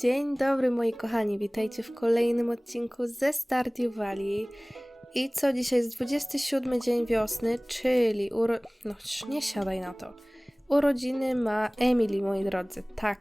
Dzień dobry moi kochani, witajcie w kolejnym odcinku ze Stardew Valley. I co, dzisiaj jest 27 dzień wiosny, czyli uro... No, nie siadaj na to. Urodziny ma Emily, moi drodzy, tak.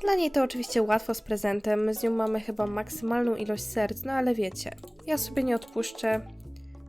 Dla niej to oczywiście łatwo z prezentem, my z nią mamy chyba maksymalną ilość serc, no ale wiecie, ja sobie nie odpuszczę.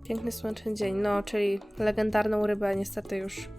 Piękny słoneczny dzień, no, czyli legendarną rybę niestety już...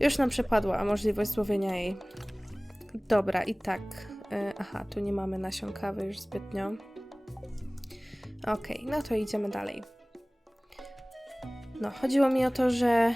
Już nam przepadła, możliwość złowienia jej. Dobra, i tak. y, aha, tu nie mamy nasion kawy już zbytnio. Okej, no to idziemy dalej. No, chodziło mi o to, że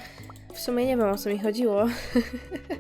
w sumie nie wiem o co mi chodziło.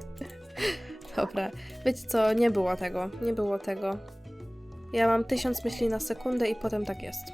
Dobra, wiecie co, nie było tego, nie było tego. Ja mam tysiąc myśli na sekundę i potem tak jest.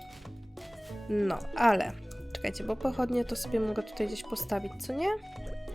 No, ale czekajcie, bo pochodnie to sobie mogę tutaj gdzieś postawić, co nie?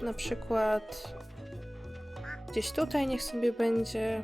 Na przykład gdzieś tutaj niech sobie będzie.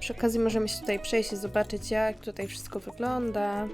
Przy okazji możemy się tutaj przejść i zobaczyć, jak tutaj wszystko wygląda.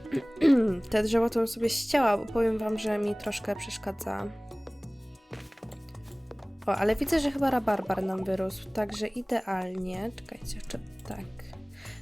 Te drzewo to bym sobie ścięła, bo powiem wam, że mi troszkę przeszkadza. O, ale widzę, że chyba rabarbar nam wyrósł, także idealnie. Czekajcie, jeszcze tak.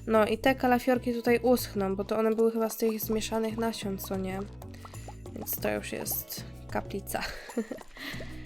No i te kalafiorki tutaj uschną, bo to one były chyba z tych zmieszanych nasion, co nie? Więc to już jest kaplica.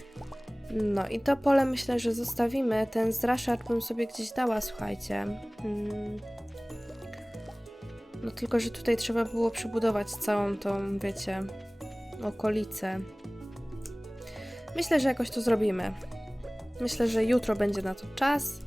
No i to pole myślę, że zostawimy. Ten zraszacz bym sobie gdzieś dała, słuchajcie. Mm. No tylko, że tutaj trzeba było przybudować całą tą, wiecie, okolicę. Myślę, że jakoś to zrobimy. Myślę, że jutro będzie na to czas.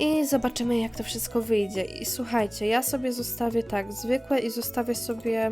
I zobaczymy, jak to wszystko wyjdzie. I słuchajcie, ja sobie zostawię tak, zwykłe i zostawię sobie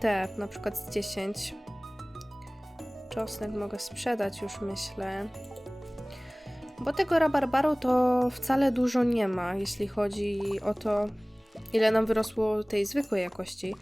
te, na przykład z 10. Czosnek mogę sprzedać już, myślę. Bo tego rabarbaru to wcale dużo nie ma, jeśli chodzi o to, ile nam wyrosło tej zwykłej jakości.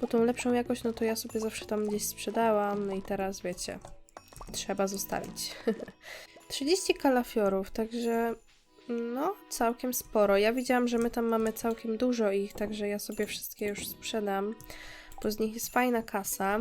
Bo tą lepszą jakość, no to ja sobie zawsze tam gdzieś sprzedałam, i teraz wiecie, trzeba zostawić. 30 kalafiorów, także no, całkiem sporo. Ja widziałam, że my tam mamy całkiem dużo ich, także ja sobie wszystkie już sprzedam, bo z nich jest fajna kasa.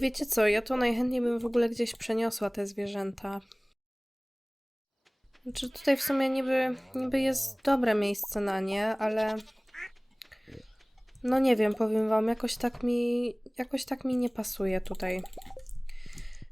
Wiecie co, ja to najchętniej bym w ogóle gdzieś przeniosła te zwierzęta. Znaczy tutaj w sumie niby, niby jest dobre miejsce na nie, ale no nie wiem, powiem wam, jakoś tak mi, jakoś tak mi nie pasuje tutaj.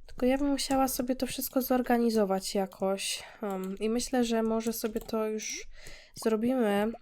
Tylko ja bym musiała sobie to wszystko zorganizować jakoś. Um, I myślę, że może sobie to już zrobimy.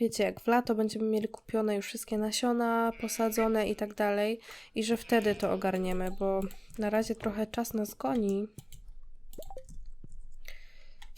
Wiecie, jak w lato będziemy mieli kupione już wszystkie nasiona, posadzone i tak dalej, i że wtedy to ogarniemy, bo na razie trochę czas nas goni.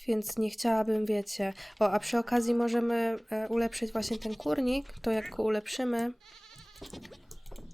Więc nie chciałabym, wiecie. O, a przy okazji możemy e, ulepszyć właśnie ten kurnik. To jak go ulepszymy,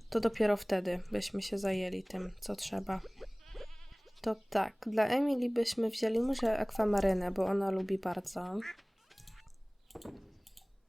to dopiero wtedy byśmy się zajęli tym, co trzeba. To tak, dla Emily byśmy wzięli może akwamarynę, bo ona lubi bardzo.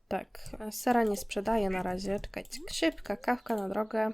Tak, sera nie sprzedaję na razie. Czekajcie, szybka kawka na drogę.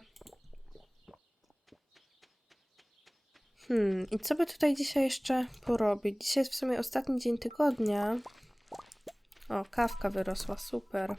Hmm, i co by tutaj dzisiaj jeszcze porobić? Dzisiaj jest w sumie ostatni dzień tygodnia. O, kawka wyrosła, super.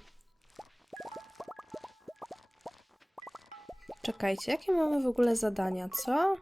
Czekajcie, jakie mamy w ogóle zadania, co?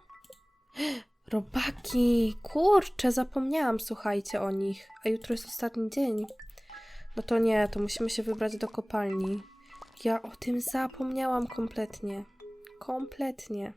Robaki! Kurczę, zapomniałam, słuchajcie o nich. A jutro jest ostatni dzień. No to nie, to musimy się wybrać do kopalni. Ja o tym zapomniałam kompletnie. Kompletnie.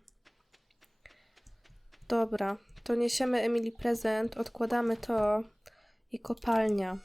Dobra, to niesiemy Emily prezent, odkładamy to i kopalnia.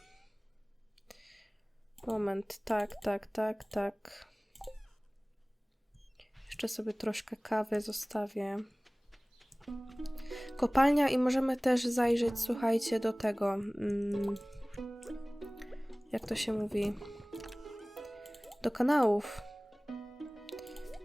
Moment, tak, tak, tak, tak. Jeszcze sobie troszkę kawy zostawię. Kopalnia i możemy też zajrzeć, słuchajcie, do tego. Mm, jak to się mówi? Do kanałów.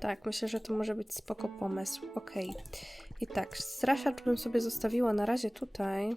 Tak, myślę, że to może być spoko pomysł. Okej. I tak, straszacz bym sobie zostawiła na razie tutaj.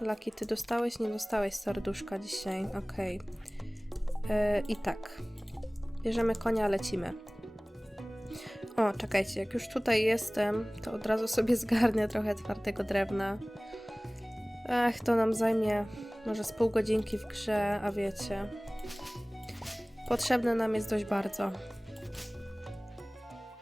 Laki, ty dostałeś? Nie dostałeś serduszka dzisiaj. Okej. Yy, I tak. Bierzemy konia, lecimy. O, czekajcie, jak już tutaj jestem, to od razu sobie zgarnię trochę twardego drewna. Ach, to nam zajmie może z pół godzinki w grze, a wiecie. Potrzebne nam jest dość bardzo.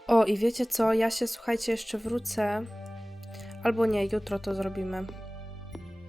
O, i wiecie co? Ja się, słuchajcie, jeszcze wrócę. Albo nie, jutro to zrobimy.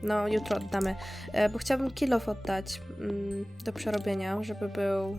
No, jutro oddamy. E, bo chciałabym kilof oddać mm, do przerobienia, żeby był.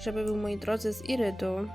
Żeby był, moi drodzy, z irydu.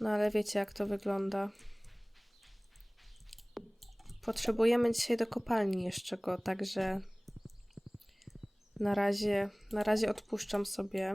No ale wiecie, jak to wygląda. Potrzebujemy dzisiaj do kopalni jeszcze go, także na razie, na razie odpuszczam sobie.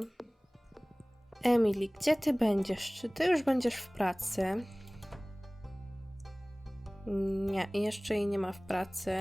Emily, gdzie ty będziesz? Czy ty już będziesz w pracy? Nie, jeszcze jej nie ma w pracy.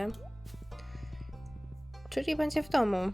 Czyli będzie w domu.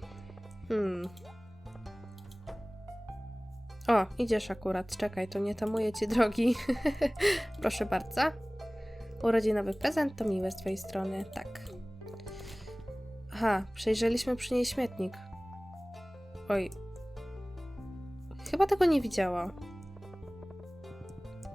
Hmm. O, idziesz akurat. Czekaj, to nie tamuję ci drogi. Proszę bardzo. Urodzinowy prezent to miłe z twojej strony. Tak. Aha, przejrzeliśmy przy niej śmietnik. Oj. Chyba tego nie widziała.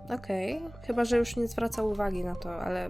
Okej, chyba że już nie zwraca uwagi na to, ale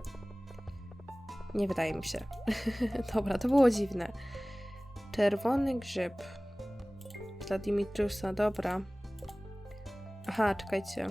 nie wydaje mi się. Dobra, to było dziwne. Czerwony grzyb. Dla Dimitriusa, dobra. Aha, czekajcie.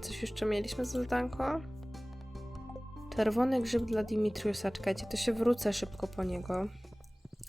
Coś jeszcze mieliśmy za zadanko? Czerwony grzyb dla Dimitriusa. Czekajcie, to się wrócę szybko po niego.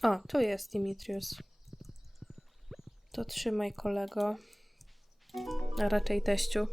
O, tu jest Dimitrius. To trzymaj, kolego. A raczej teściu.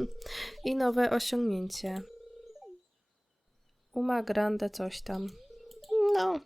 I nowe osiągnięcie. Uma grande coś tam. No.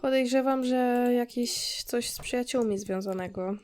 Podejrzewam, że jakieś coś z przyjaciółmi związanego.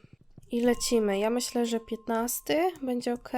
I lecimy. Ja myślę, że 15 będzie ok.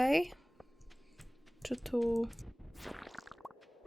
Czy tu.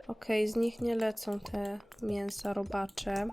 Ok, z nich nie lecą te mięsa robacze.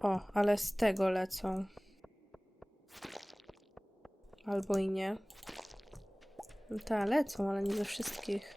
O, ale z tego lecą. Albo i nie. Ta, lecą, ale nie ze wszystkich.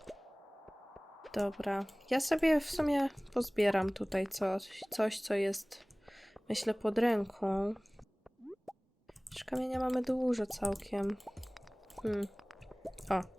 Dobra. Ja sobie w sumie pozbieram tutaj coś, coś co jest, myślę, pod ręką. Też kamienia mamy dużo całkiem. Hmm. O.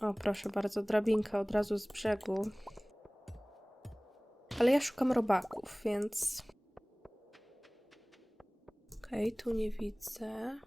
O, proszę bardzo, drabinka od razu z brzegu. Ale ja szukam robaków, więc... Okej, tu nie widzę.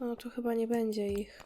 No, tu chyba nie będzie ich.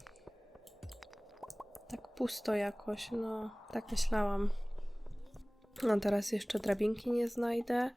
Tak pusto jakoś, no, tak myślałam. No, teraz jeszcze drabinki nie znajdę.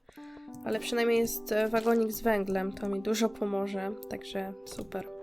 Ale przynajmniej jest e, wagonik z węglem, to mi dużo pomoże, także super.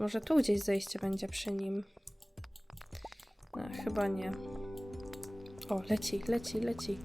Może tu gdzieś zejście będzie przy nim. No, chyba nie. O, leci, leci, leci.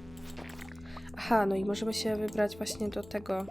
Aha, no i możemy się wybrać właśnie do tego.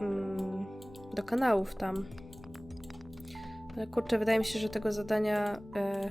Mm, do kanałów tam. Ale kurczę, wydaje mi się, że tego zadania e,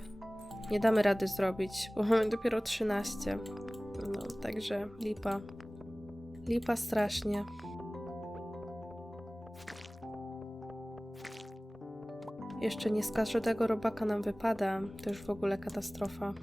nie damy rady zrobić, bo mamy dopiero 13. No, także lipa. Lipa strasznie. Jeszcze nie z każdego robaka nam wypada. To już w ogóle katastrofa.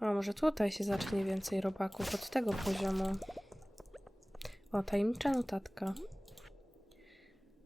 O, może tutaj się zacznie więcej robaków od tego poziomu. O, tajemnicza notatka.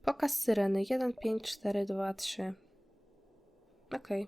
Pokaz syreny 1, 5, 4, 2, 3. Okej.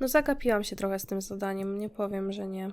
No zagapiłam się trochę z tym zadaniem, nie powiem, że nie.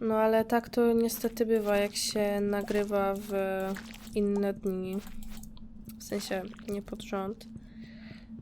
No ale tak to niestety bywa, jak się nagrywa w inne dni. W sensie nie pod rząd.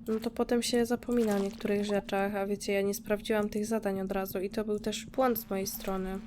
No to potem się zapomina o niektórych rzeczach, a wiecie, ja nie sprawdziłam tych zadań od razu i to był też błąd z mojej strony.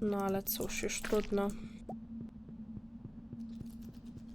No ale cóż, już trudno.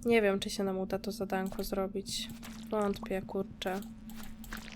Nie wiem, czy się nam uda to zadanko zrobić. Wątpię, kurczę.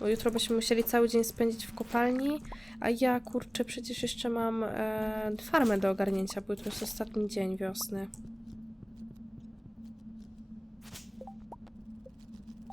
Bo jutro byśmy musieli cały dzień spędzić w kopalni, a ja, kurczę, przecież jeszcze mam e, farmę do ogarnięcia, bo jutro jest ostatni dzień wiosny.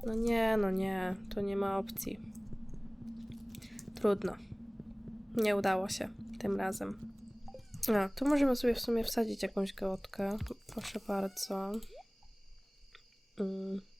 No nie, no nie, to nie ma opcji. Trudno. Nie udało się tym razem. A, tu możemy sobie w sumie wsadzić jakąś geotkę. Proszę bardzo. Mm.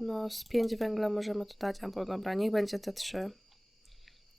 No, z 5 węgla możemy tu dać, albo dobra, niech będzie te 3.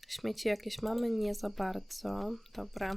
Śmieci jakieś mamy? Nie za bardzo. Dobra.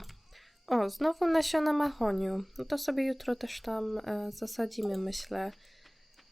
O, znowu nasiona mahoniu. No to sobie jutro też tam e, zasadzimy, myślę.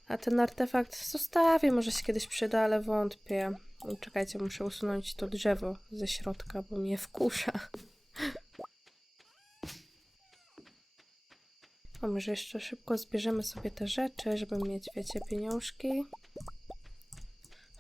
A ten artefakt zostawię, może się kiedyś przyda, ale wątpię. Czekajcie, muszę usunąć to drzewo ze środka, bo mnie wkusza. A może jeszcze szybko zbierzemy sobie te rzeczy, żeby mieć, wiecie, pieniążki.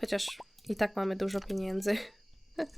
Chociaż i tak mamy dużo pieniędzy.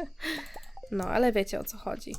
no, ale wiecie o co chodzi.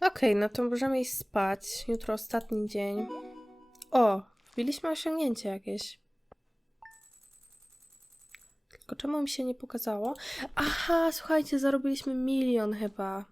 Okej, no to możemy iść spać. Jutro ostatni dzień. O, wbiliśmy osiągnięcie jakieś. Tylko czemu mi się nie pokazało? Aha, słuchajcie, zarobiliśmy milion chyba.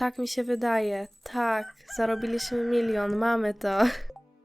Tak mi się wydaje. Tak, zarobiliśmy milion. Mamy to.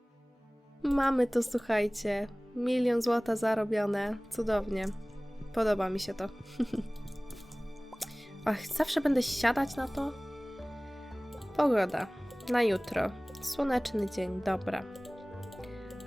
Mamy to, słuchajcie. Milion złota zarobione. Cudownie. Podoba mi się to. Ach, zawsze będę siadać na to. Pogoda. Na jutro. Słoneczny dzień. Dobra.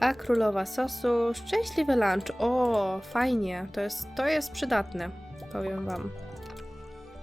A królowa sosu. Szczęśliwy lunch. O, fajnie. To jest, to jest przydatne. Powiem wam.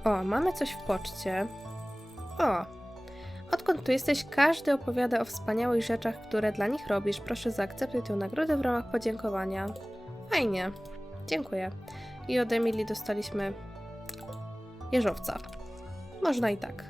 O, mamy coś w poczcie. O! Odkąd tu jesteś, każdy opowiada o wspaniałych rzeczach, które dla nich robisz. Proszę zaakceptuj tę nagrodę w ramach podziękowania. Fajnie. Dziękuję. I od Emily dostaliśmy jeżowca. Można i tak.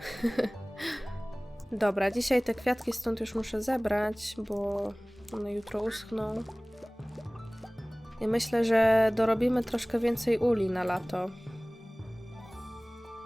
Dobra, dzisiaj te kwiatki stąd już muszę zebrać, bo one jutro uschną. I myślę, że dorobimy troszkę więcej uli na lato.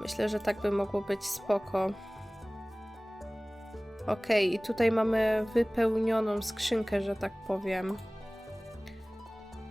Myślę, że tak by mogło być spoko. Okej, i tutaj mamy wypełnioną skrzynkę, że tak powiem.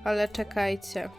Ale czekajcie.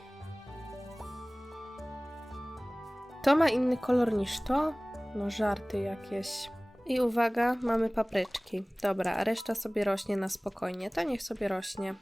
To ma inny kolor niż to? No żarty jakieś. I uwaga, mamy papryczki. Dobra, reszta sobie rośnie na spokojnie. To niech sobie rośnie.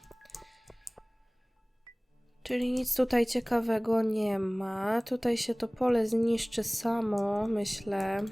Czyli nic tutaj ciekawego nie ma. Tutaj się to pole zniszczy samo, myślę.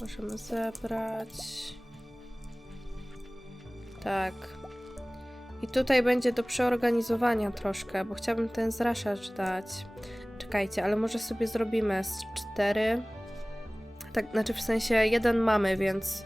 Możemy zebrać. Tak. I tutaj będzie do przeorganizowania troszkę, bo chciałabym ten zraszacz dać. Czekajcie, ale może sobie zrobimy z cztery. Tak, znaczy w sensie jeden mamy, więc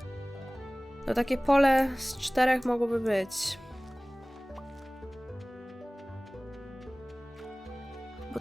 no takie pole z czterech mogłoby być.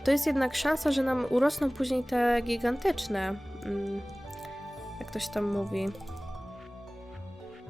To jest jednak szansa, że nam urosną później te gigantyczne. Mm, jak ktoś tam mówi.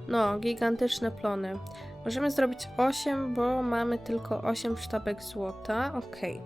No, gigantyczne plony. Możemy zrobić 8, bo mamy tylko 8 sztabek złota. Okej.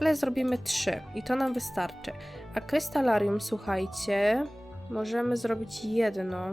Ale zrobimy 3 i to nam wystarczy. A krystalarium, słuchajcie, możemy zrobić jedno.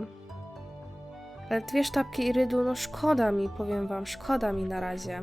Ale dwie sztabki irydu, no szkoda mi, powiem wam, szkoda mi na razie.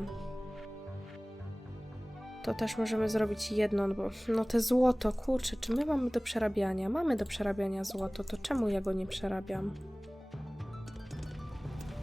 To też możemy zrobić jedno, no bo no te złoto, kurczę, czy my mamy do przerabiania? Mamy do przerabiania złoto, to czemu ja go nie przerabiam?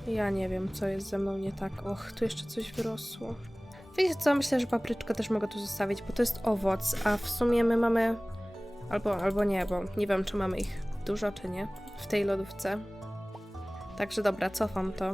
Ja nie wiem, co jest ze mną nie tak. Och, tu jeszcze coś wyrosło. Wiecie co, myślę, że papryczkę też mogę tu zostawić, bo to jest owoc, a w sumie my mamy... Albo, albo nie, bo nie wiem, czy mamy ich dużo, czy nie w tej lodówce. Także dobra, cofam to.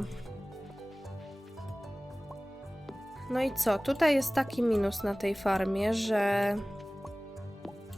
No i co? Tutaj jest taki minus na tej farmie, że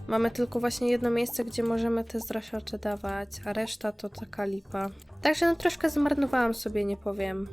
mamy tylko właśnie jedno miejsce, gdzie możemy te zraszacze dawać, a reszta to taka lipa. Także no troszkę zmarnowałam sobie, nie powiem,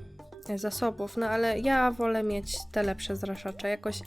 zasobów, no ale ja wolę mieć te lepsze zraszacze. Jakoś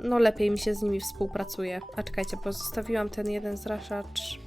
no lepiej mi się z nimi współpracuje. A czekajcie, bo zostawiłam ten jeden zraszacz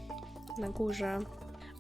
na górze.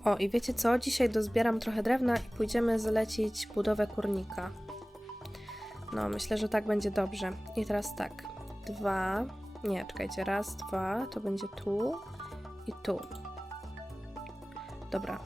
O, i wiecie co? Dzisiaj dozbieram trochę drewna i pójdziemy zlecić budowę kurnika. No, myślę, że tak będzie dobrze. I teraz tak. Dwa. Nie, czekajcie. Raz, dwa. To będzie tu i tu. Dobra.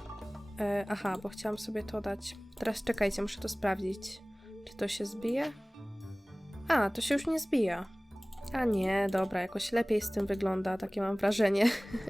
E, aha, bo chciałam sobie to dać. Teraz czekajcie, muszę to sprawdzić. Czy to się zbije? A, to się już nie zbija. A nie, dobra, jakoś lepiej z tym wygląda, takie mam wrażenie.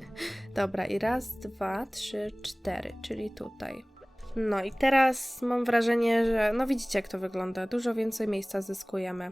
dobra, i raz, dwa, trzy, cztery, czyli tutaj. No i teraz mam wrażenie, że no widzicie jak to wygląda, dużo więcej miejsca zyskujemy.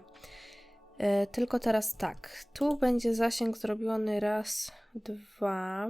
Yy, tylko teraz tak, tu będzie zasięg zrobiony raz, dwa.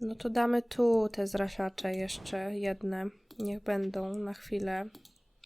No to damy tu te zraszacze jeszcze jedne, niech będą na chwilę,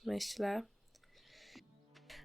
myślę.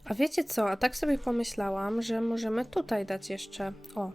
A wiecie co, a tak sobie pomyślałam, że możemy tutaj dać jeszcze, o.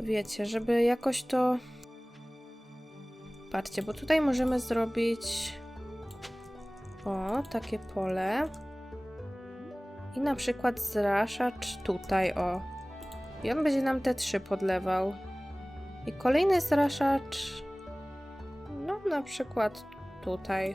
Wiecie, żeby jakoś to Patrzcie, bo tutaj możemy zrobić O, takie pole. I na przykład zraszacz tutaj, o. I on będzie nam te trzy podlewał. I kolejny zraszacz. No, na przykład tutaj.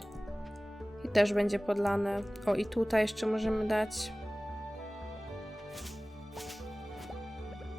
I też będzie podlane. O, i tutaj jeszcze możemy dać.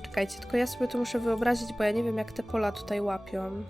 Czekajcie, tylko ja sobie to muszę wyobrazić, bo ja nie wiem, jak te pola tutaj łapią.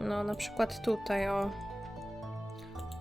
No, na przykład tutaj, o.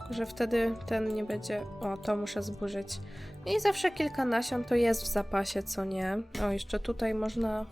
Że wtedy ten nie będzie. O, to muszę zburzyć. I zawsze kilka nasion to jest w zapasie, co nie? O, jeszcze tutaj można.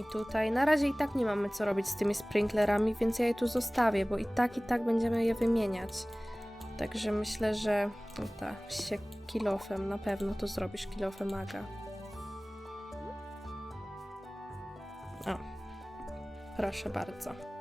I tutaj. Na razie i tak nie mamy co robić z tymi sprinklerami, więc ja je tu zostawię, bo i tak, i tak będziemy je wymieniać. Także myślę, że. No tak, się kilofem, na pewno to zrobisz, kilofem maga. O, proszę bardzo.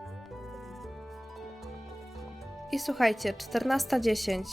I słuchajcie, 14.10.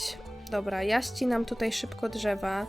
Dobra, ja ścinam tutaj szybko drzewa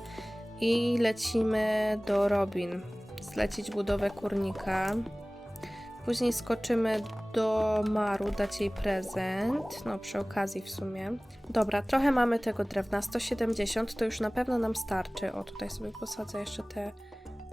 i lecimy do Robin. Zlecić budowę kurnika. Później skoczymy do Maru, dać jej prezent. No, przy okazji w sumie. Dobra, trochę mamy tego drewna. 170 to już na pewno nam starczy. O, tutaj sobie posadzę jeszcze te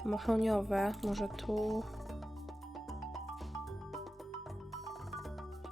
mahoniowe. Może tu.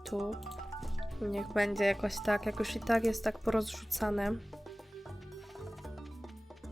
Tu. Niech będzie jakoś tak, jak już i tak jest tak porozrzucane.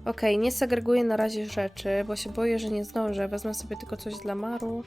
Okej, nie segreguję na razie rzeczy, bo się boję, że nie zdążę. Wezmę sobie tylko coś dla Maru.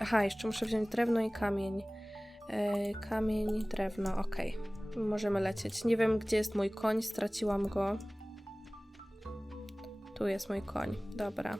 Aha, jeszcze muszę wziąć drewno i kamień. Yy, kamień, drewno, okej. Możemy lecieć. Nie wiem, gdzie jest mój koń, straciłam go. Tu jest mój koń, dobra.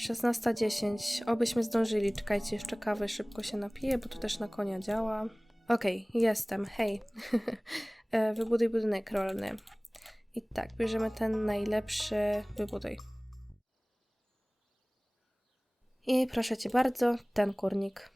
16.10. Obyśmy zdążyli. Czekajcie, jeszcze kawy szybko się napiję, bo tu też na konia działa. Okej, jestem. Hej. E, Wybuduj budynek rolny. I tak, bierzemy ten najlepszy. Wybuduj. I proszę cię bardzo, ten kurnik.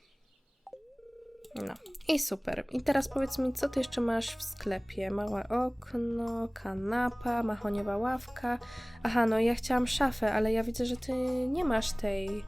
No. I super. I teraz powiedz mi, co ty jeszcze masz w sklepie? Małe okno, kanapa, mahoniowa ławka. Aha, no ja chciałam szafę, ale ja widzę, że ty nie masz tej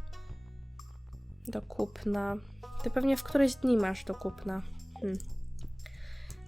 do kupna. Ty pewnie w któreś dni masz do kupna. Hmm.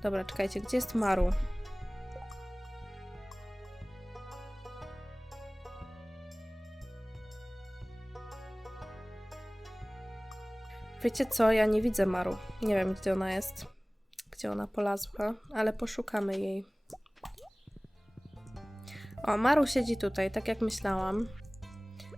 Dobra, czekajcie, gdzie jest Maru? Wiecie co? Ja nie widzę Maru. Nie wiem, gdzie ona jest. Gdzie ona polazła, ale poszukamy jej. O, Maru siedzi tutaj, tak jak myślałam.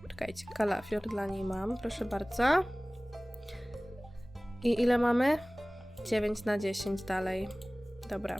Czekajcie, kalafior dla niej mam, proszę bardzo. I ile mamy? 9 na 10 dalej. Dobra.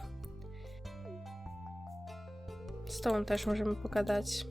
Z tobą też możemy pogadać.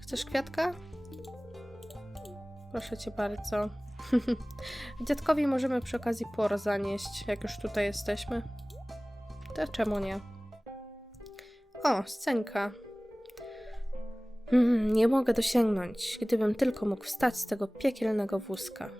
Chcesz kwiatka? Proszę cię bardzo. Dziadkowi możemy przy okazji por zanieść, jak już tutaj jesteśmy. To czemu nie? O, scenka. Mm, nie mogę dosięgnąć, gdybym tylko mógł wstać z tego piekielnego wózka.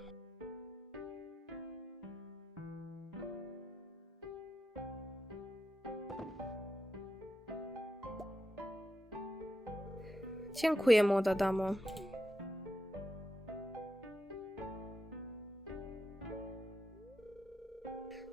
Dziękuję, młoda damo.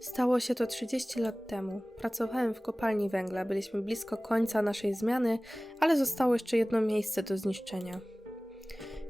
Stało się to 30 lat temu. Pracowałem w kopalni węgla, byliśmy blisko końca naszej zmiany, ale zostało jeszcze jedno miejsce do zniszczenia.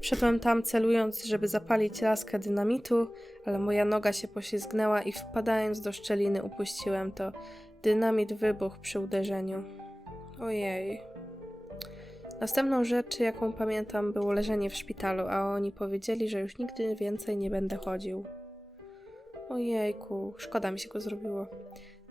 Wszedłem tam celując, żeby zapalić laskę dynamitu, ale moja noga się poślizgnęła i wpadając do szczeliny upuściłem to. Dynamit wybuchł przy uderzeniu. Ojej. Następną rzecz, jaką pamiętam, było leżenie w szpitalu, a oni powiedzieli, że już nigdy więcej nie będę chodził. Ojejku, szkoda mi się go zrobiło.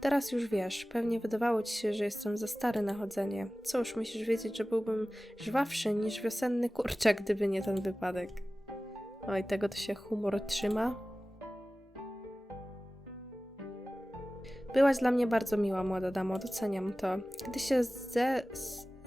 Teraz już wiesz, pewnie wydawało ci się, że jestem za stary na chodzenie. Cóż, musisz wiedzieć, że byłbym żwawszy niż wiosenny kurczak, gdyby nie ten wypadek. Oj, tego to się humor trzyma. Byłaś dla mnie bardzo miła, młoda damo, doceniam to. Gdy się ze,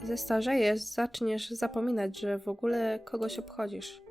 zestarzejesz, zaczniesz zapominać, że w ogóle kogoś obchodzisz.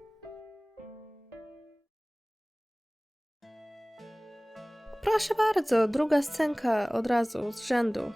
Proszę bardzo, druga scenka od razu, z rzędu.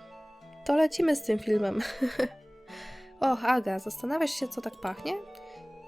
To lecimy z tym filmem. Och, Aga, zastanawiasz się, co tak pachnie?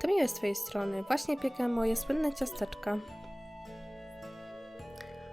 To miłe z twojej strony. Właśnie piekę moje słynne ciasteczka.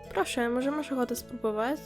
Proszę, może masz ochotę spróbować?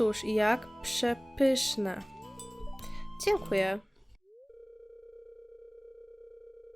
Cóż, jak przepyszne. Dziękuję.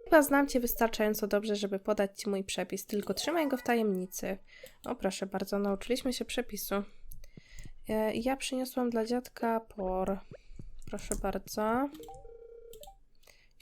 Chyba znam cię wystarczająco dobrze, żeby podać ci mój przepis, tylko trzymaj go w tajemnicy. O, proszę bardzo, nauczyliśmy się przepisu. E, Ja przyniosłam dla dziadka por. Proszę bardzo.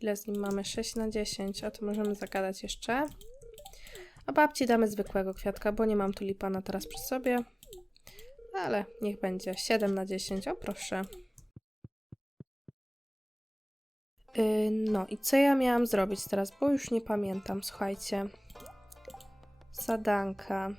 Ile z nim mamy? 6 na 10, a to możemy zagadać jeszcze. A babci damy zwykłego kwiatka, bo nie mam tulipana teraz przy sobie. Ale niech będzie. 7 na 10, o proszę. Yy, no i co ja miałam zrobić teraz, bo już nie pamiętam, słuchajcie. Zadanka.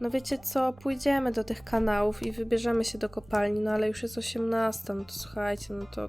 No wiecie co, pójdziemy do tych kanałów i wybierzemy się do kopalni, no ale już jest 18, no to słuchajcie, no to,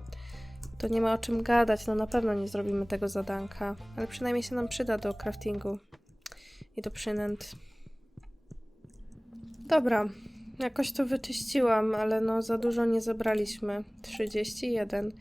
to nie ma o czym gadać, no na pewno nie zrobimy tego zadanka, ale przynajmniej się nam przyda do craftingu i do przynęt. Dobra, jakoś to wyczyściłam, ale no za dużo nie zebraliśmy. 31.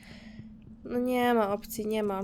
No nie ma opcji, nie ma.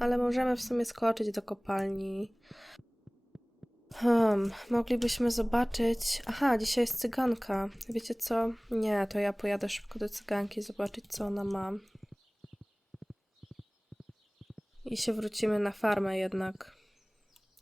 Ale możemy w sumie skoczyć do kopalni. Hmm, moglibyśmy zobaczyć. Aha, dzisiaj jest cyganka. Wiecie co? Nie, to ja pojadę szybko do cyganki zobaczyć, co ona ma. I się wrócimy na farmę jednak.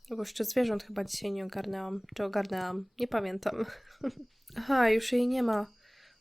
Bo jeszcze zwierząt chyba dzisiaj nie ogarnęłam. Czy ogarnęłam? Nie pamiętam. Aha, już jej nie ma.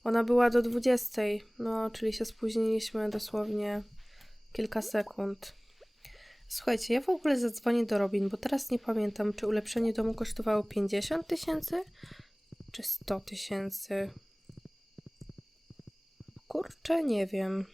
Ona była do 20. No, czyli się spóźniliśmy dosłownie kilka sekund. Słuchajcie, ja w ogóle zadzwonię do Robin, bo teraz nie pamiętam, czy ulepszenie domu kosztowało 50 tysięcy, czy 100 tysięcy. Kurczę, nie wiem.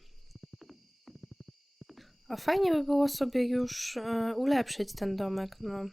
A fajnie by było sobie już e, ulepszyć ten domek, no.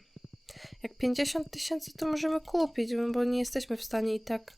Jak 50 tysięcy to możemy kupić, bo nie jesteśmy w stanie i tak,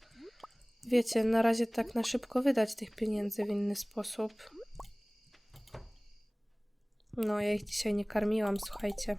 wiecie, na razie tak na szybko wydać tych pieniędzy w inny sposób. No, ja ich dzisiaj nie karmiłam, słuchajcie.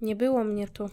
Nie było mnie tu.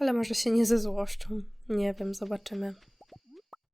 Ale może się nie zezłoszczą. Nie wiem, zobaczymy.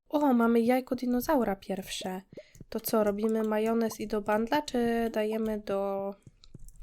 O, mamy jajko dinozaura pierwsze. To co, robimy majonez i do bandla, czy dajemy do,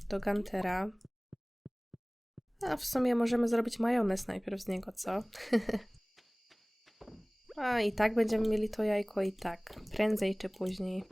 do gantera? A w sumie możemy zrobić majonez najpierw z niego, co? A i tak będziemy mieli to jajko i tak. Prędzej czy później.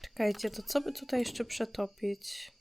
Czekajcie, to co by tutaj jeszcze przetopić?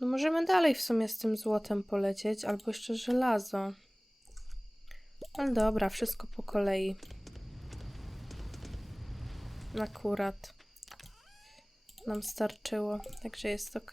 No możemy dalej w sumie z tym złotem polecieć, albo jeszcze żelazo. Ale dobra, wszystko po kolei. Akurat. Nam starczyło, także jest ok.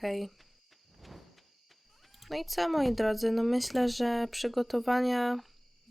No i co, moi drodzy? No myślę, że przygotowania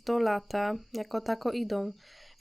do lata jako tako idą.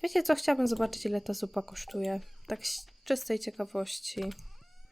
Wiecie co? Chciałabym zobaczyć, ile ta zupa kosztuje. Tak z czystej ciekawości.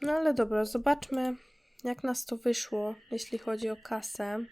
No ale dobra, zobaczmy, jak nas to wyszło, jeśli chodzi o kasę.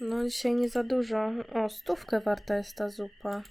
No dzisiaj nie za dużo. O, stówkę warta jest ta zupa.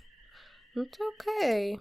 No to okej.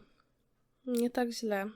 Nie tak źle.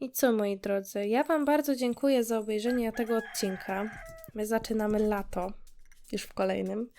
I co, moi drodzy, ja Wam bardzo dziękuję za obejrzenie tego odcinka. My zaczynamy lato, już w kolejnym.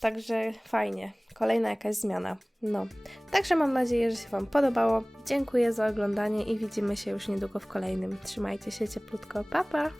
Także fajnie, kolejna jakaś zmiana. No, także mam nadzieję, że się Wam podobało. Dziękuję za oglądanie i widzimy się już niedługo w kolejnym. Trzymajcie się cieplutko, pa pa!